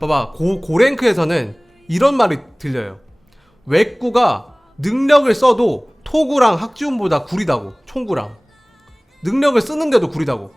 봐봐 고, 고랭크에서는 이런 말이 들려요. 외구가 능력을 써도 토구랑 학지운보다 구리다고 총구랑. 능력을 쓰는데도 구리다고.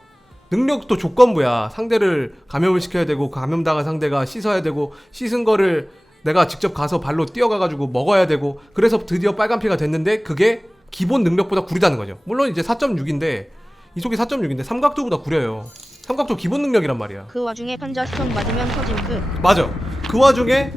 능력도 조건부야. 상대를 감염을 시켜야 되고 감염당한 상대가 씻어야 되고 씻은 거를 내가 직접 가서 발로 뛰어가가지고 먹어야 되고 그래서 드디어 빨간 피가 됐는데 그게 기본 능력보다 구리다는 거죠. 물론 이제 4.6인데 이속이 4.6인데 삼각도보다 구려요 삼각도 기본 능력이란 말이야 그 와중에 판자 스톤 맞으면 터짐 끝. 맞아. 그 와중에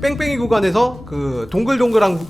뺑뺑이 구간에서 그 동글동글한 구-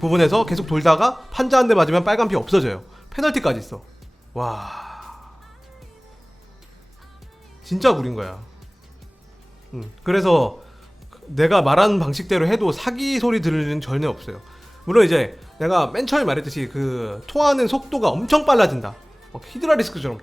부분에서 계속 돌다가 판자 한 대 맞으면 빨간 피 없어져요. 페널티까지 있어. 와. 진짜 구린 거야. 음. 그래서 내가 말하는 방식대로 해도 사기 소리 일은 전혀 없어요. 물론 이제 내가 맨 처음에 말했듯이 그 토하는 속도가 엄청 빨라진다. 막 히드라 리스크처럼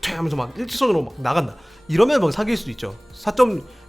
퇴퇴 하면서 막 일직선으로 막 나간다. 이러면 막 사귈 수도 있죠. 4.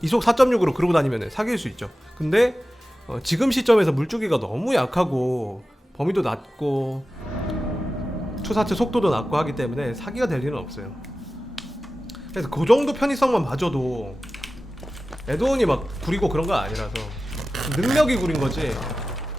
이속 4.6으로 그러고 다니면 사귈 수 있죠. 근데 어, 지금 시점에서 물주기가 너무 약하고 범위도 낮고 투사체 속도도 낮고 하기 때문에 사기가 될 일은 없어요. 그래서 그 정도 편의성만 봐줘도 에드온이 막 구리고 그런 건 아니라서 능력이 구린 거지.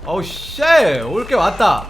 어우 쉣! 올게 왔다.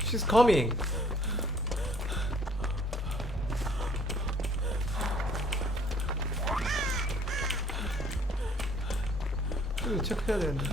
She's coming. 이거 체크해야 되는데.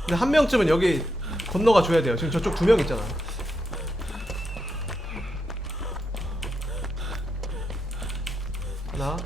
근데 한 명쯤은 여기 건너가 줘야 돼요. 지금 저쪽 두 명 있잖아. 하나.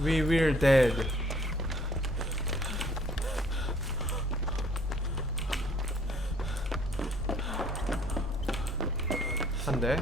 We will dead. 한 대.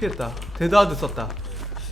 피했다. 데드하드 썼다.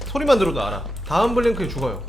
소리만 들어도 알아. 다음 블링크에 죽어요.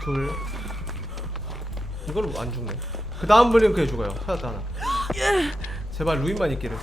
둘. 이걸 안 죽네. 그 다음 블링크에 죽어요. 찾았다 하나. 제발 루인만 있기를.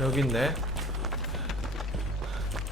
여기 있네.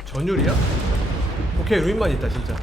전율이야? 오케이 루인만 있다 진짜.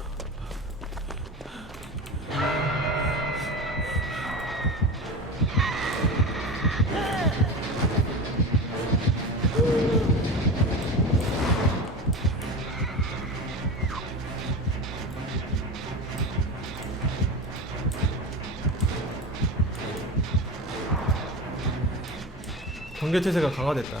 경계체제가 강화됐다.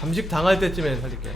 잠식 당할 때쯤에 살릴게.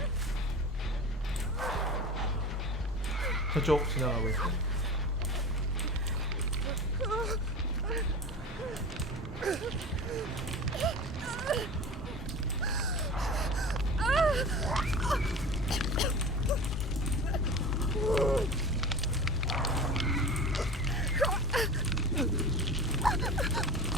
저쪽 지나가고 있어.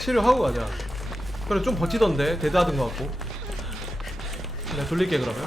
치료하고 가자. 그래 좀 버티던데 데드하던 것 같고. 내가 돌릴게 그러면.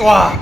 와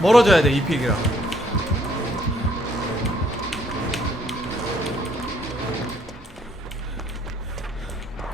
멀어져야 돼 이 픽이랑.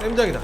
땜작이다.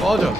꺼져.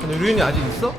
근데 루인이 아직 있어?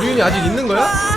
루인이 아직 있는 거야?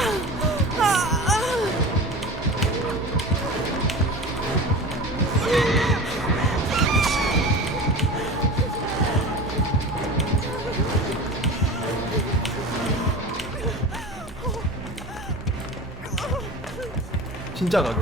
진짜 가게.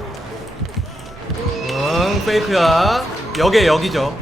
응, 페이크야. 여기 여기죠.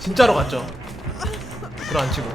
진짜로 갔죠. 불안 치고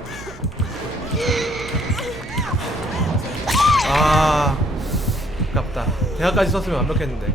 대학까지 썼으면 완벽했는데.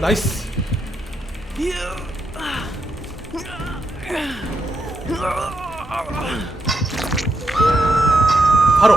나이스. 바로.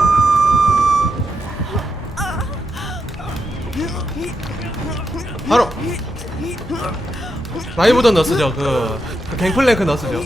바로. 라이브던 너스죠. 그, 그 갱플랭크 너스죠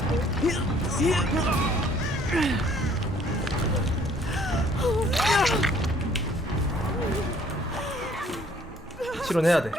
실현해야 돼.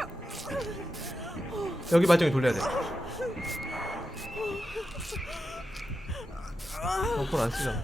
여기 발정이 돌려야 돼. 어플 안 쓰잖아.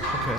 오케이.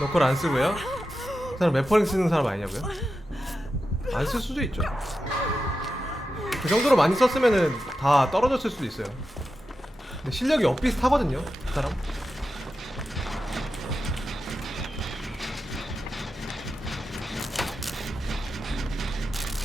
너콜 안 쓰고요. 그 사람 맵퍼링 쓰는 사람 아니냐고요? 안 쓸 수도 있죠. 그 정도로 많이 썼으면은 다 떨어졌을 수도 있어요. 근데 실력이 엇비슷하거든요 그 사람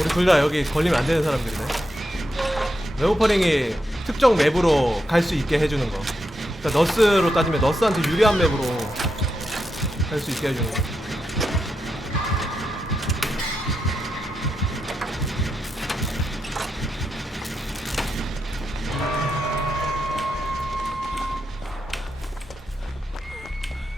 우리 둘 다 여기 걸리면 안 되는 사람들이네. 웨어퍼링이 특정 맵으로 갈 수 있게 해주는 거. 그러니까 너스로 따지면 너스한테 유리한 맵으로 갈 수 있게 해주는 거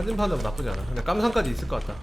한진판은 나쁘지 않아. 근데 깜상까지 있을 것 같다.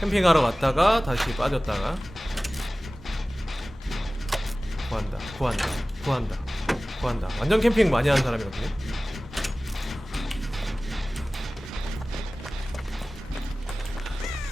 캠핑하러 갔다가 다시 빠졌다가 구한다 구한다 구한다 구한다. 완전 캠핑 많이 하는 사람이거든요.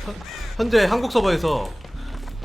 현- 현재 한국 서버에서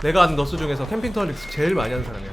내가 아는 너스 중에서 캠핑 터널릭스 제일 많이 하는 사람이야.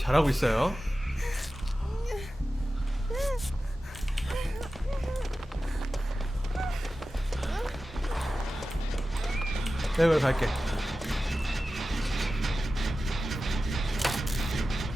잘하고 있어요 내가 갈게.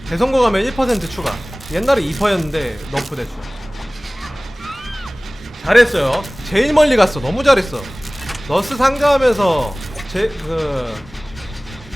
대선거 가면 1% 추가. 옛날에 2%였는데 너프 됐어. 잘했어요. 제일 멀리 갔어. 너무 잘했어. 너스 상자하면서 제 그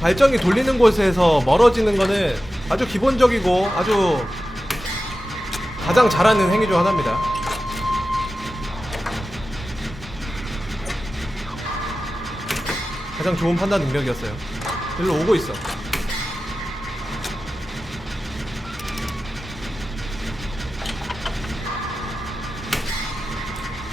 발전기 돌리는 곳에서 멀어지는 거는 아주 기본적이고 아주 가장 잘하는 행위 중 하나입니다. 가장 좋은 판단 능력이었어요. 일로 오고 있어.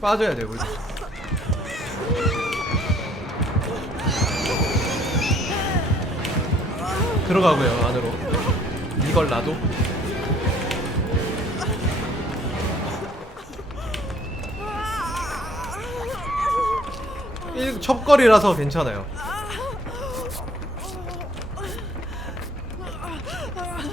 빠져야 돼, 우리. 들어가고요, 안으로. 이걸 놔도. 일 첩거리라서 괜찮아요.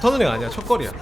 터널링 아니야, 첩거리야.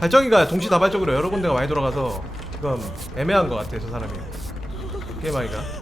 발정이가 동시다발적으로 여러 군데가 많이 돌아가서 그건 애매한 것 같아, 저 사람이. 게임하기가.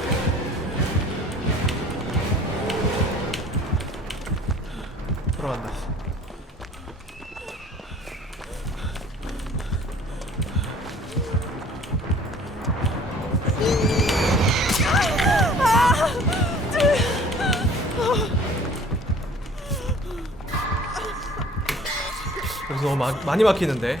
그래서 너무 마, 많이 막히는데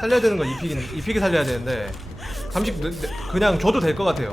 살려야 되는 건 이픽이 이픽이 살려야 되는데 잠시 느- 느- 그냥 줘도 될 것 같아요.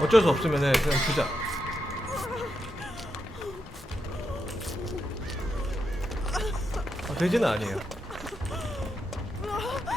어쩔 수 없으면은 그냥 주자. 아, 돼지는 아니에요.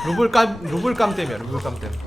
루블감 루블감 땜이야 루블감 땜.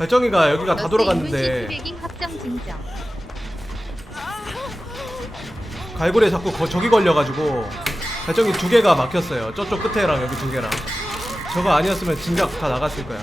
발정이가 여기가 다 돌아갔는데. 갈고리에 자꾸 거, 저기 걸려가지고 발정이 두 개가 막혔어요. 저쪽 끝에랑 여기 두 개랑. 저거 아니었으면 진작 다 나갔을 거야.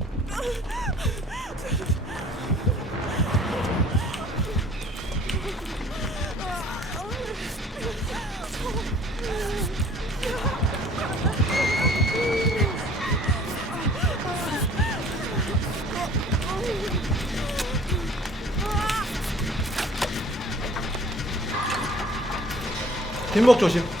뒷목 조심.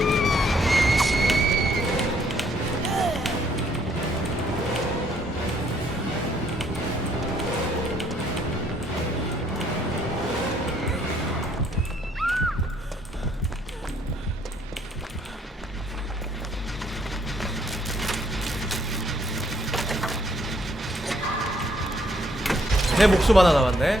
내 목숨 하나 남았네.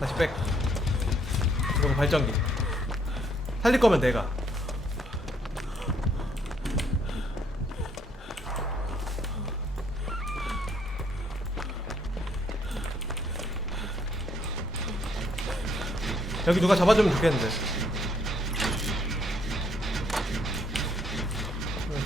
다시 백. 그리고 발전기. 살릴 거면 내가. 여기 누가 잡아주면 좋겠는데.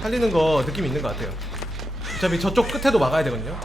살리는 거 느낌 있는 것 같아요. 어차피 저쪽 끝에도 막아야 되거든요.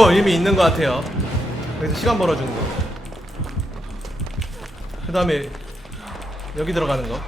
이거 의미 있는 것 같아요. 여기서 시간 벌어주는 거. 그 다음에 여기 들어가는 거.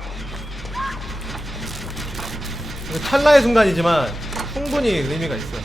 찰나의 순간이지만 충분히 의미가 있어.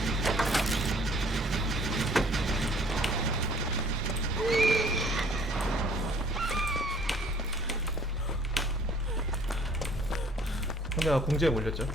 상대가 공지에 몰렸죠.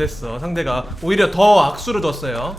됐어. 상대가 오히려 더 악수를 뒀어요.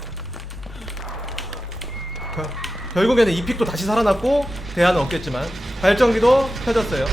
결, 결국에는 이 픽도 다시 살아났고 대안은 없겠지만 발전기도 펴졌어요.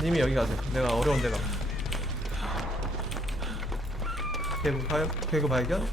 님이 여기 가세요. 내가 어려운 데가. 개구 발 개구 발견.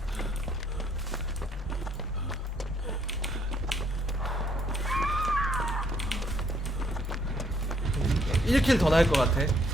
1킬 더 나을 것 같아.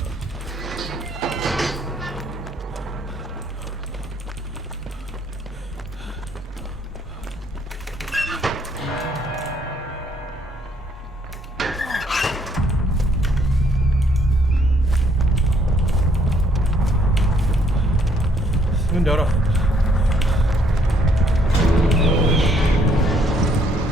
문 열어.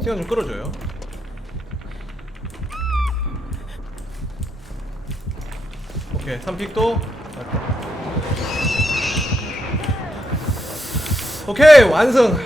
시간 좀 끌어줘요. 오케이, 3픽도 오케이, 완성.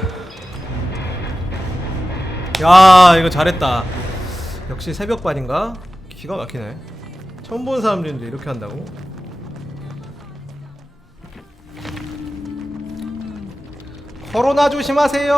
야 이거 잘했다 역시 새벽반인가? 기가 막히네. 처음 보는 사람들인데 이렇게 한다고? 코로나 조심하세요!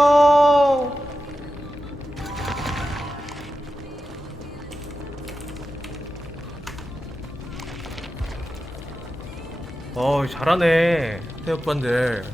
어 잘하네. 새벽반들.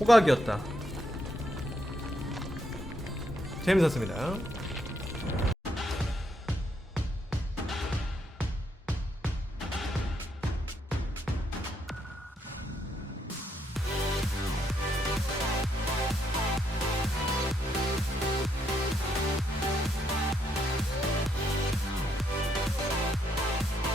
호각이었다 재밌었습니다.